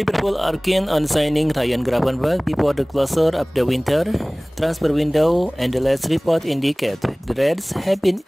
Liverpool are keen on signing Ryan Gravenberch before the closure of the winter transfer window and the latest report indicate the Reds have, been,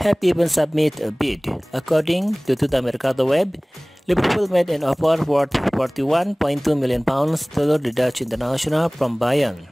have even submitted a bid. According to Tutto Mercato Web, Liverpool made an offer worth 41.2 million pounds to the Dutch international from Bayern.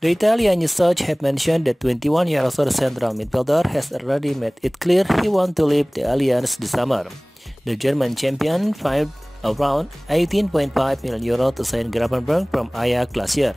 The Italian news search have mentioned that 21-year-old central midfielder has already made it clear he wants to leave the Allianz this summer. The German champion filed around 18.5 million euro to sign Gravenberch from Ajax last year.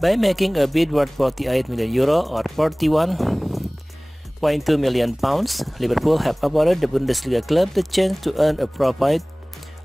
By making a bid worth 48 million euro or 41.2 million pounds, Liverpool have awarded the Bundesliga club the chance to earn a profit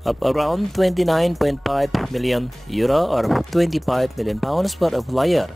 of around 29.5 million euro or 25 million pounds for a player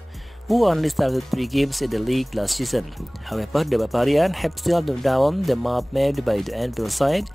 who only started three games in the league last season. However, the Bavarian have still down the map made by the Anfield side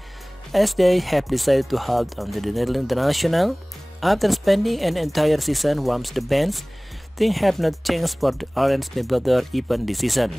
as they have decided to halt on the Netherlands international. After spending an entire season once the bench, things have not changed for the Orange midfielder even this season.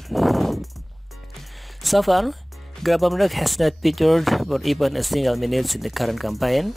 So far, Gravenberch has not featured for even a single minute in the current campaign.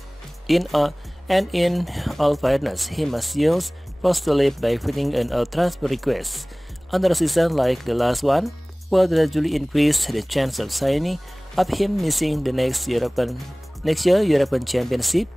In a, and in all fairness, he must use forced to leave by filling in a transfer request. Under a season like the last one will gradually increase the chance of signing of him missing the next European next year European Championship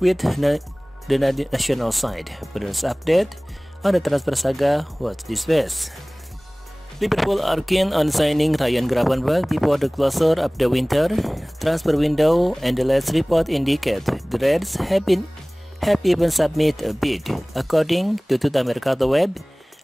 with na the national side. Further update on the transfer saga watch this space. Liverpool are keen on signing Ryan Gravenberch before the closure of the winter transfer window and the latest report indicate the Reds have been have even submitted a bid. According to Tutto Mercato Web,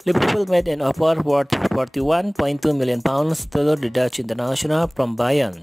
Liverpool made an offer worth 41.2 million pounds to lure the Dutch international from Bayern.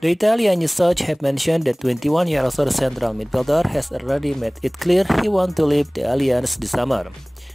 The Italian search have mentioned that 21-year-old central midfielder has already made it clear he wants to leave the Allianz this summer.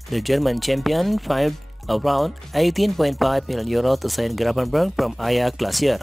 The German champion filed around 18.5 million euro to sign Gravenberch from Ajax last year.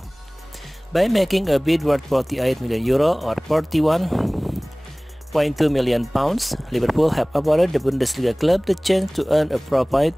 By making a bid worth 48 million euro or 41 0.2 million pounds, Liverpool have awarded the Bundesliga club the chance to earn a profit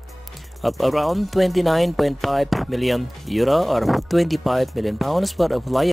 of around 29.5 million euro or 25 million pounds for a player